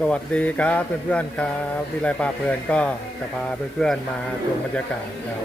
สวัสดีครับเพื่อนๆครับวิไลปลาเพลินก็จะพาเพื่อนๆมาชมบรรยากาศแถว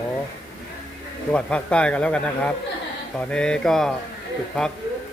จังหวัดภาคใต้กันแล้วกันนะครับ ตอนนี้ก็จุดพัก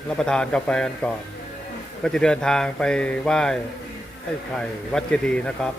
รับประทานกาแฟกันก่อน ก็จะเดินทางไปไหว้ไอ้ไข่วัดเจดีย์นะครับ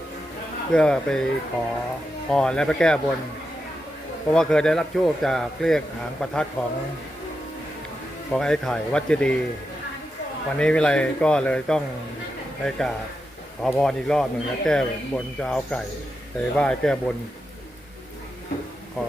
เพื่อไปขอพรและไปแก้บน เพราะว่าเคยได้รับโชคจากเลขหางประทัดของของไอ้ไข่วัดเจดีย์วันนี้วิไลก็เลยต้องไปกราบ ขอพรอีกรอบหนึ่งแล้วแก้บนจะเอาไก่ไปไหว้แก้บน ขอ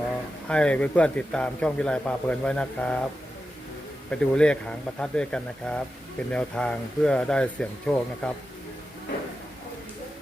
ให้เพื่อนๆติดตามช่องวิไลปลาเพลินไว้นะครับ ไปดูเลขหางประทัดด้วยกันนะครับ เป็นแนวทางเพื่อได้เสี่ยงโชคนะครับ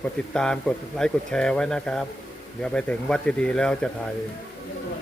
กดติดตามกดไลค์กดแชร์ไว้นะครับ เดี๋ยวไปถึงวัดเจดีย์แล้วจะถ่าย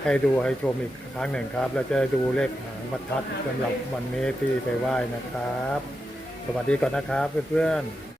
ให้ดูให้ชมอีกครั้งหนึ่งครับแล้วจะดูเลขหางประทัดสำหรับวันนี้ที่ไปไหว้นะครับ สวัสดีก่อนนะครับเพื่อนๆ